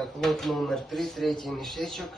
Так, лот номер 3, третій мішечок.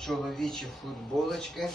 Чоловічі футболочки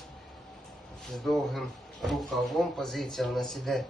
з довгим рукавом. Позиція у нас іде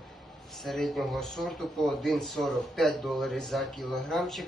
середнього сорту по 1,45 доларів за кілограмчик.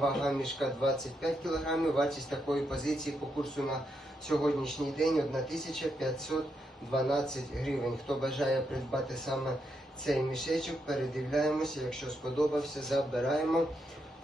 Вага мішка 25 кілограмів. Вартість такої позиції по курсу на сьогоднішній день 1512 гривень. Хто бажає придбати саме цей мішечок, передивляємося. Якщо сподобався, забираємо.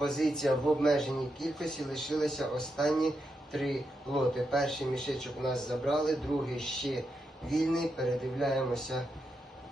Позиція в обмеженій кількості лишилися останні три лоти. Перший мішечок у нас забрали, другий ще вільний. Передивляємося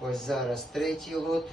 ось зараз третій лот.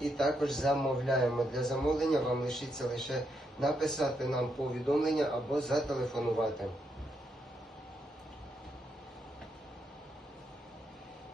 І також замовляємо. Для замовлення вам лишиться лише написати нам повідомлення або зателефонувати.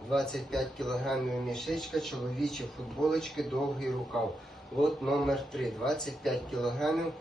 25 кілограмів мішечка, чоловічі футболочки, довгий рукав. Лот номер 3. 25 кілограмів.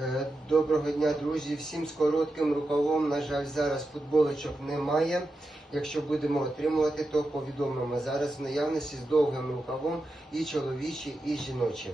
Е, Доброго дня, друзі. Всім з коротким рукавом. На жаль, зараз футболочок немає. Якщо будемо отримувати, то повідомимо. Зараз в наявності з довгим рукавом і чоловічі, і жіночі.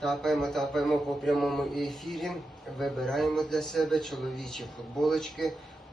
Тапаємо, тапаємо по прямому ефірі. Вибираємо для себе чоловічі футболочки.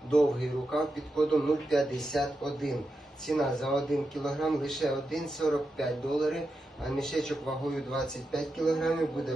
Довгий рукав під кодом 051. Ціна за 1 кг лише 1,45 долари, а мішечок вагою 25 кг буде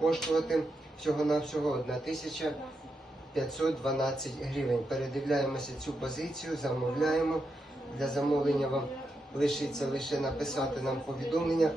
коштувати всього-навсього 1512 гривень. Передивляємося цю позицію, замовляємо. Для замовлення вам лишиться лише написати нам повідомлення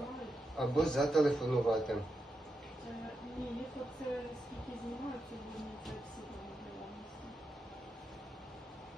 або зателефонувати. Е, їх оце скільки знімають, це всі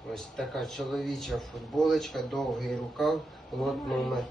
Ось така чоловіча футболочка, довгий рукав, лот номер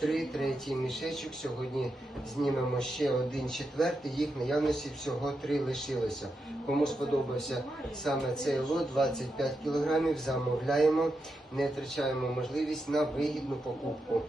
3, третій мішечок. Сьогодні знімемо ще один четвертий. Їх наявності всього три лишилося. Кому сподобався саме цей лот, 25 кілограмів, замовляємо, не втрачаємо можливість на вигідну покупку.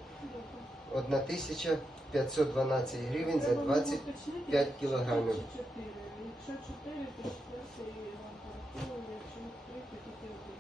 1512 гривень за 25 кілограмів. Якщо 4, то четвертий вам якщо 3, то тільки один.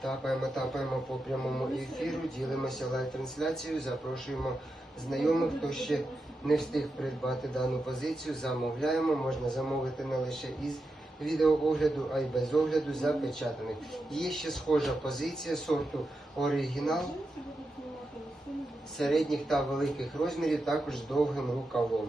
Тапаємо, тапаємо по прямому ефіру, ділимося лайв-трансляцією, запрошуємо знайомих, хто ще не встиг придбати дану позицію, замовляємо. Можна замовити не лише із відеоогляду, а й без огляду запечатаних. Є ще схожа позиція сорту оригінал середніх та великих розмірів, також з довгим рукавом.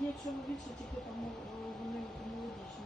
Є чоловічі, тільки там е, вони молодічні.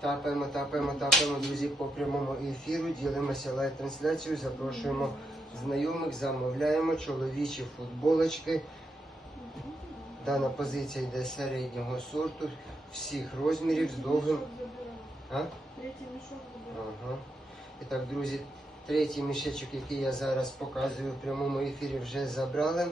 Тапаємо, тапаємо, тапаємо, друзі, по прямому ефіру, ділимося лайв-трансляцією, запрошуємо знайомих, замовляємо чоловічі футболочки. Дана позиція йде середнього сорту, всіх розмірів з довгим. А? Ага. І так, друзі, третій мішечок, який я зараз показую в прямому ефірі, вже забрали.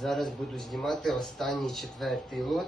Зараз буду знімати останній четвертий лот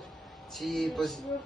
цієї позиції.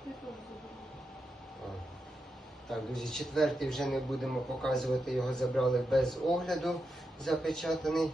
Так, друзі, четвертий вже не будемо показувати, його забрали без огляду, запечатаний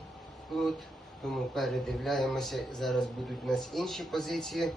лот. Тому передивляємося. Зараз будуть у нас інші позиції.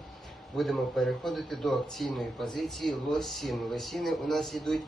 Будемо переходити до акційної позиції лосін. Лосіни у нас йдуть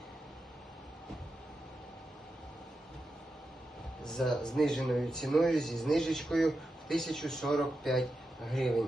за зниженою ціною зі знижечкою 1045 гривень.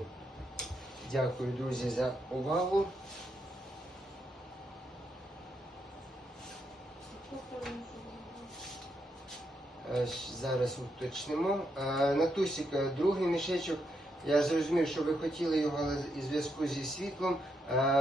Дякую, друзі, за увагу. Е, Зараз уточнимо. Е, Натусік, е, другий мішечок. Я зрозумів, що ви хотіли його але і зв'язку зі світлом.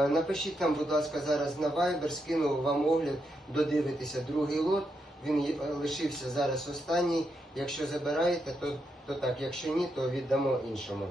Напишіть нам, будь ласка, зараз на Viber, скину вам огляд, додивитися другий лот. Він лишився зараз останній. Якщо забираєте, то, то так. Якщо ні, то віддамо іншому.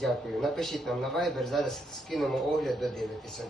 Дякую. Напишіть нам на Viber, зараз скинемо огляд, додивитися.